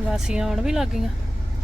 ਵਾਸੀਆਂ ਆਉਣ ਵੀ ਲੱਗ ਗਈਆਂ।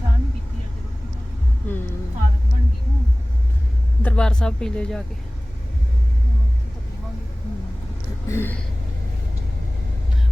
ਚਾਹ ਨਹੀਂ ਪੀਤੀ ਅੱਜ ਰੋਟੀ ਹੂੰ। ਆਦਤ ਬਣ ਗਈ ਹੁਣ। ਦਰਬਾਰ ਸਾਹਿਬ ਪੀ ਲਿਓ ਜਾ ਕੇ।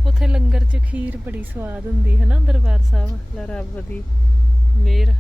ਉੱਥੇ ਲੰਗਰ 'ਚ ਖੀਰ ਬੜੀ ਸਵਾਦ ਹੁੰਦੀ ਹੈ ਨਾ ਦਰਬਾਰ ਸਾਹਿਬ? ਲੈ ਰੱਬ ਦੀ ਮਿਹਰ।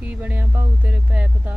ਕੀ ਬਣਿਆ ਭਾਊ ਤੇਰੇ ਪੈਪ ਦਾ?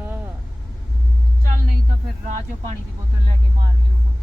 ਚੱਲ ਨਹੀਂ ਤਾਂ ਫਿਰ ਰਾਹ ਚੋਂ ਪਾਣੀ ਦੀ ਬੋਤਲ ਲੈ ਕੇ ਮਾਰ ਲਿਓ ਪੁੱਤ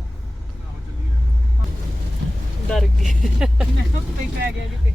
ਡਰ ਗਈ ਮੈਂ ਉੱਤੇ ਹੀ ਪੈ ਗਿਆ ਕਿਤੇ।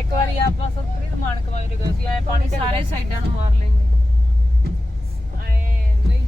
ਇੱਕ ਵਾਰੀ ਆਪਾਂ ਸੁਪਰੀਤ ਮਾਨਕ ਵਾਲੇ ਗਏ ਸੀ ਐ ਪਾਣੀ ਸਾਰੇ ਸਾਈਡਾਂ ਨੂੰ ਮਾਰ ਲੈਂਦੇ ਐ ਨਹੀਂ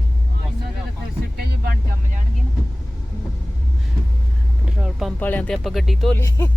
ਇਹਨਾਂ ਦੇ ਤਾਂ ਫਿਰ ਸਿੱਟੇ ਜੇ ਬਣ ਜੰਮ ਜਾਣਗੇ ਨਾ। ਪੈਟਰੋਲ ਪੰਪ ਵਾਲਿਆਂ ਤੇ ਆਪਾਂ ਗੱਡੀ ਧੋ ਲਈ।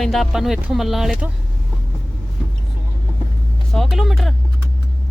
ਪੈਂਦਾ ਆਪਾਂ ਨੂੰ ਇੱਥੋਂ ਮੱਲਾਂ ਵਾਲੇ ਤੋਂ। 100 ਕਿਲੋਮੀਟਰ?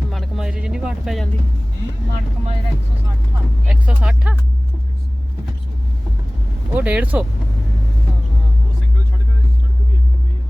ਮਣਕ ਮਾਜਰੇ ਜਿੰਨੀ ਵਾਟ ਪੈ ਜਾਂਦੀ। ਮਾਨਕ ਮਾਜਰਾ 160 ਆ। 160 ਉਹ 150 ਉਹ ਸਿੰਗਲ ਸੜਕ ਹੈ ਸੜਕ ਵੀ ਇੱਕ ਵੀ ਹੈ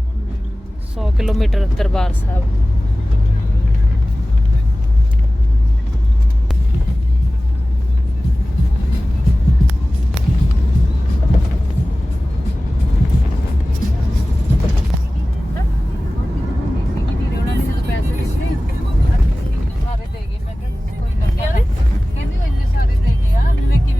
100 ਕਿਲੋਮੀਟਰ ਦਰਬਾਰ ਸਾਹਿਬ।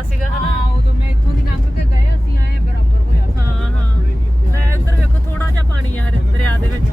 ਆਇਆ ਸੀਗਾ ਹਨਾ? ਹਾਂ ਉਦੋਂ ਮੈਂ ਇੱਥੋਂ ਦੀ ਲੰਘ ਕੇ ਗਏ ਅਸੀਂ ਆਏ ਬਰਾਬਰ ਹੋਇਆ ਹਾਂ ਹਾਂ। ਲੈ ਇੱਧਰ ਵੇਖੋ ਥੋੜਾ ਜਿਹਾ ਪਾਣੀ ਆ ਰਿਹਾ ਦਰਿਆ ਦੇ ਵਿੱਚ।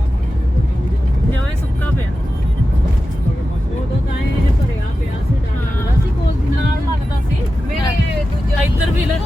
ਜਿਵੇਂ ਸੁੱਕਾ ਪਿਆ। ਉਦੋਂ ਤਾਂ ਇਹ ਭਰਿਆ ਪਿਆ ਸੀ ਡਰ ਲੱਗਦਾ ਸੀ ਕੋਲ ਦੀ ਨਾਲ ਲੱਗਦਾ ਸੀ। ਮੇਰੇ ਦੂਜੇ ਇੱਧਰ ਵੀ ਲੈ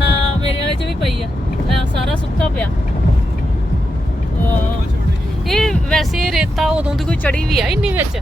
ਹਾਂ ਮੇਰੇ ਵਾਲੇ ਚ ਵੀ ਪਈ ਆ। ਆਹ ਸਾਰਾ ਸੁੱਕਾ ਪਿਆ। ਵਾਹ। ਇਹ ਵੈਸੇ ਰੇਤਾ ਉਦੋਂ ਦੀ ਕੋਈ ਚੜੀ ਵੀ ਆ ਇੰਨੀ ਵਿੱਚ।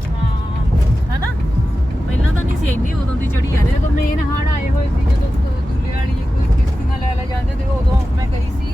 ਪਹਿਲਾਂ ਤਾਂ ਨਹੀਂ ਸੀ ਇੰਨੀ ਉਦੋਂ ਦੀ ਚੜੀ ਆ। ਜਦੋਂ ਮੇਨ ਹੜ ਆਏ ਹੋਏ ਸੀ ਜਦੋਂ ਦੁੱਲੇ ਵਾਲੀ ਕੋਈ ਕਿਸ਼ਤੀਆਂ ਲੈ ਲੈ ਜਾਂਦੇ ਤੇ ਉਦੋਂ ਮੈਂ ਗਈ ਸੀ।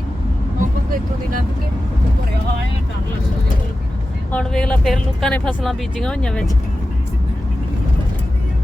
ਉਹ ਇੱਥੋਂ ਦੀ ਲੰਘ ਕੇ ਭਰਿਆ ਡਰ ਲੱਗਦਾ। ਹੁਣ ਵੇਖ ਲੈ ਫਿਰ ਲੋਕਾਂ ਨੇ ਫਸਲਾਂ ਬੀਜੀਆਂ ਹੋਈਆਂ ਵਿੱਚ।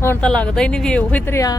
ਹੁਣ ਤਾਂ ਲੱਗਦਾ ਹੀ ਨਹੀਂ ਵੀ ਉਹੀ ਦਰਿਆ।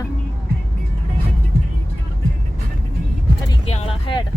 ਹਰੀਕਿਆਂ ਵਾਲਾ ਹੈਡ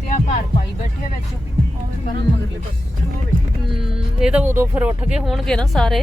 ਤੇ ਆ ਘਰ ਪਾਈ ਬੈਠੇ ਆ ਵਿੱਚ। ਉਹ ਪਰਾਂ ਮਗਰਲੇ ਪਾਸੇ। ਇਹ ਤਾਂ ਉਦੋਂ ਫਿਰ ਉੱਠ ਗਏ ਹੋਣਗੇ ਨਾ ਸਾਰੇ।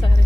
ਸਾਰੇ।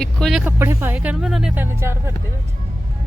ਇੱਕੋ ਜਿਹੇ ਕੱਪੜੇ ਪਾਏ ਕਰਨ ਉਹਨਾਂ ਨੇ ਤਿੰਨ ਚਾਰ ਫਿਰਦੇ ਵਿੱਚ।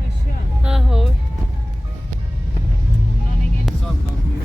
ਅੱਛਾ। ਆਹੋ।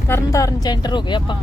ਤਰਨ ਤਾਰਨ ਚੈਂਟਰ ਹੋ ਗਏ ਆਪਾਂ।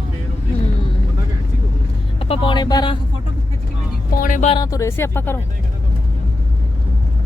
ਆਪਾਂ ਪੌਣੇ 12 ਫੋਟੋ ਖਿੱਚ ਕੇ ਭੇਜੀ ਪੌਣੇ 12 ਤੁਰੇ ਸੀ ਆਪਾਂ ਘਰੋਂ। ਉਹ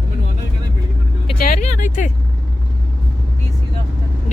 ਮੈਨੂੰ ਆਂਦਾ ਵੀ ਕਹਿੰਦਾ ਬਿਲੀ ਮਰ ਜਾ ਕਚਹਿਰੀਆਂ ਨਾ ਇੱਥੇ।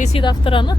ਡੀਸੀ ਦਫ਼ਤਰ ਆ ਨਾ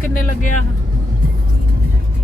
ਕਿੰਨੇ ਲੱਗੇ ਆ?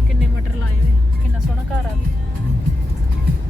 ਕਿੰਨੇ ਮਟਰ ਲਾਏ ਹੋਏ ਕਿੰਨਾ ਸੋਹਣਾ ਘਰ ਆ ਵੀ।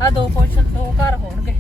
ਆ ਦੋ ਪੋਰਸ਼ਨ ਦੋ ਘਰ ਹੋਣਗੇ।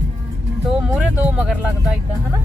ਦੋ ਮੂਰੇ ਦੋ ਮਗਰ ਲੱਗਦਾ ਇਦਾਂ ਹਨਾ?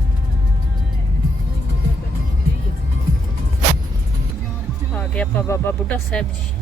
ਆ ਗਿਆ ਆਪਾਂ ਬਾਬਾ ਬੁੱਢਾ ਸਾਹਿਬ ਜੀ।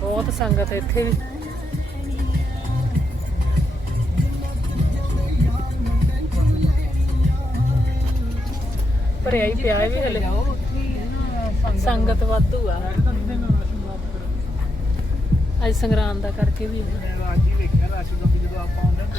ਬਹੁਤ ਸੰਗਤ ਇੱਥੇ ਵੀ। ਭਰਿਆ ਹੀ ਪਿਆ ਵੀ ਹਲੇ। ਸੰਗਤ ਵਾਧੂ ਆ। ਅੱਜ ਸੰਗਰਾਂਦ ਦਾ ਕਰਕੇ ਵੀ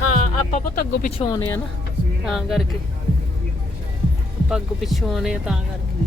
ਹਾਂ, ਆਪਾਂ ਪੁੱਤ ਅੱਗੋਂ ਪਿੱਛੋਂ ਆਉਨੇ ਆ ਨਾ, ਤਾਂ ਕਰਕੇ। ਆਪਾਂ ਅੱਗੋਂ ਪਿੱਛੋਂ ਆਉਨੇ ਆ ਤਾਂ ਕਰਕੇ।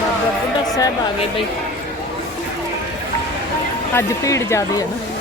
ਬਾਬਾ ਬੁੱਢਾ ਸਾਹਿਬ ਆ ਗਏ ਬਈ। ਅੱਜ ਭੀੜ ਜ਼ਿਆਦੇ ਆ ਨਾ।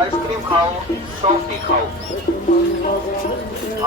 ice cream cow, softy cow.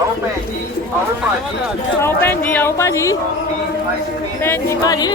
ਆਓ ਭੈਣ ਜੀ ਆਓ ਭਾਜੀ। ਆਓ ਭੈਣ ਜੀ ਆਓ ਭਾਜੀ। ਭੈਣ ਜੀ ਭਾਜੀ।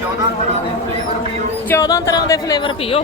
14 ਤਰ੍ਹਾਂ ਦੇ ਫਲੇਵਰ ਪੀਓ। 14 ਤਰ੍ਹਾਂ ਦੇ ਫਲੇਵਰ ਪੀਓ।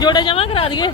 ਜੋੜੇ ਜਮਾ ਕਰਾ ਦਈਏ?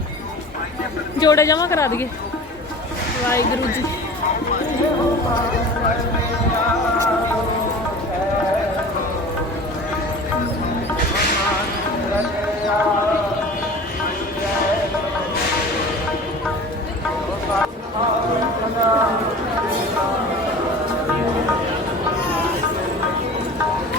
ਜੋੜੇ ਜਮਾ ਕਰਾ ਦਈਏ। ਵਾਹਿਗੁਰੂ ਜੀ।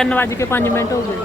3 ਵਜ ਕੇ 5 ਮਿੰਟ ਹੋ ਗਏ।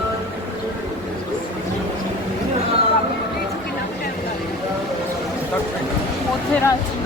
ਉੱਥੇ ਰਾਸ਼ਨ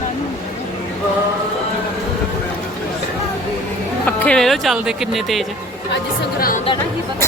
ਪੱਖੇ ਵੇਖੋ ਚੱਲਦੇ ਕਿੰਨੇ ਤੇਜ਼। ਅੱਜ ਸੰਗਰਾਂਦ ਦਾ ਨਾ, ਕੀ ਪਤਾ।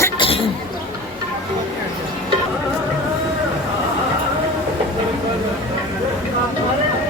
ਹਾਂਜੀ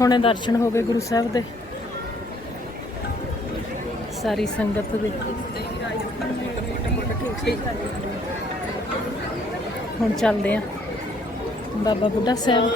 ਸੋਹਣੇ ਦਰਸ਼ਨ ਹੋ ਗਏ ਗੁਰੂ ਸਾਹਿਬ ਦੇ। ਸਾਰੀ ਸੰਗਤ ਦੇ ਹੁਣ ਚੱਲਦੇ ਆ। ਬਾਬਾ ਬੁੱਢਾ ਸਾਹਿਬ।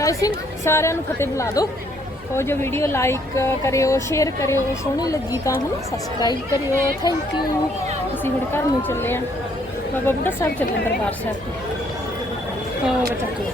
ਰਾਜ ਸਿੰਘ, ਸਾਰਿਆਂ ਨੂੰ ਫਤਿਹ ਬੁਲਾ ਦਿਓ। ਉਹ ਜੋ ਵੀਡੀਓ ਲਾਈਕ ਕਰਿਓ ਸ਼ੇਅਰ ਕਰਿਓ ਸੋਹਣੀ ਲੱਗੀ ਤਾਂ ਹਨਾ ਸਬਸਕ੍ਰਾਈਬ ਕਰਿਓ। ਥੈਂਕ ਯੂ ਅਸੀਂ ਹੁਣ ਘਰ ਨੂੰ ਚੱਲੇ ਆ। ਬਾਬਾ ਬੁੱਢਾ ਸਾਹਿਬ ਚੱਲੇ ਦਰਬਾਰ ਸਾਹਿਬ ਤੋਂ। ਬੱਚਾ ਕੀ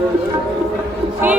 ਕੀ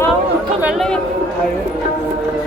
ਆ ਉੱਥੇ ਮਿਲ ਲਈ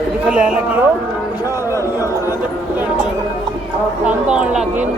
ਜਿੱਥੇ ਲੈਣ ਲੱਗੀ ਉਹ ਕੰਮ ਆਉਣ ਲੱਗ ਗਏ ਨੂੰ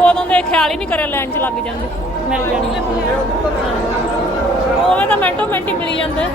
ਉਦੋਂ ਦੇ ਖਿਆਲ ਹੀ। ਨਹੀਂ ਕਰਿਆ ਲੈਣ 'ਚ ਲੱਗ ਜਾਂਦੇ ਮਿਲ ਜਾਣੀ ਉਵੇਂ ਤਾਂ ਮਿੰਟੋ ਮਿੰਟ ਹੀ ਮਿਲੀ ਜਾਂਦੇ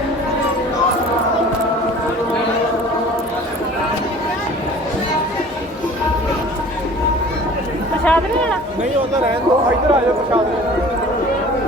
ਪ੍ਰਸ਼ਾਦ ਨਹੀਂ ਲੈਣਾ? ਨਹੀਂ ਉਹ ਤਾਂ ਰਹਿਣ ਦੋ ਇੱਧਰ ਆ ਜਾਓ ਪ੍ਰਸ਼ਾਦ।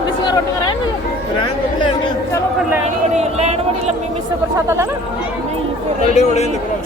ਮਿਸੀਆਂ ਰੋਟੀਆਂ ਰਹਿਣ ਦੇ ਰਹਿਣ ਦੋ ਲੈਣੀਆਂ ਚਲੋ ਫਿਰ ਲੈਣੀ ਬੜੀ ਲੈਣ ਬੜੀ ਲੰਮੀ ਮਿੱਸੇ ਪ੍ਰਸ਼ਾਦਾ ਲੈਣਾ? ਨਹੀਂ ਫਿਰ ਬੜੇ ਬੜੇ ਲੱਗਣਾ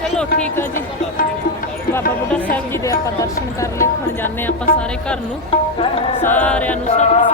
ਚਲੋ ਠੀਕ ਹੈ ਜੀ। ਬਾਬਾ ਬੁੱਢਾ ਸਾਹਿਬ ਜੀ ਦੇ ਆਪਾਂ ਦਰਸ਼ਨ ਕਰ ਲਏ ਹੁਣ ਜਾਂਦੇ ਆਪਾਂ ਸਾਰੇ ਘਰ ਨੂੰ। ਸਾਰਿਆਂ ਨੂੰ ਸਤਿ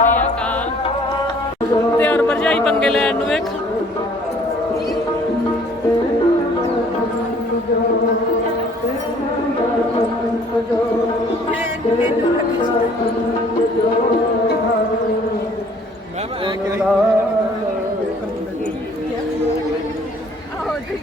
ਮੈਂ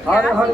ਮੈਂ ਕਿਹਾ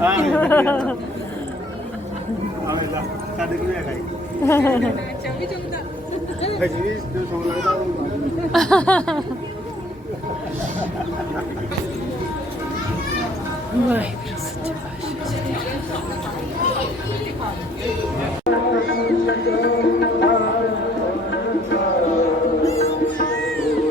ਹਾਂ ਆਵੇਂ ਦਾ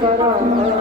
ਸਾਧੂ ਕਰਾਂ